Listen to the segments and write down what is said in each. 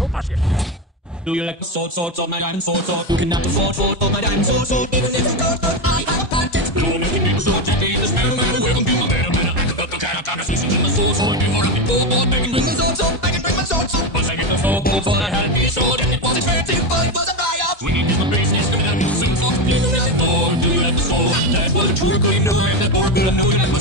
Do you like the sword, sword, sword, my diamond sword, sword? You cannot afford, sword, sword, my diamond sword, sword. Even if you don't, but I have a pocket. No one can do sword, today this man, man, welcome to my man, man. But the kind of conversation in the sword, sword, before I be poor, poor, I can bring my sword, sword, I can bring my sword, sword. Once I get the sword, sword, I had a sword, and it was expensive, but it was a buy-off. Swinging is my business, and I'm using sword, with the sword. Do you like the sword? That was a true clean know, and that board, I know you like my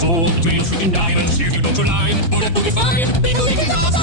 sword. Between freaking diamonds, if you don't rely, put a booty fire, people, you can tell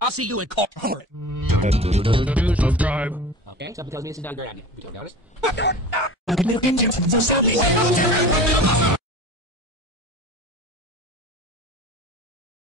I'll see you in court. subscribe. Okay, me this is not a idea.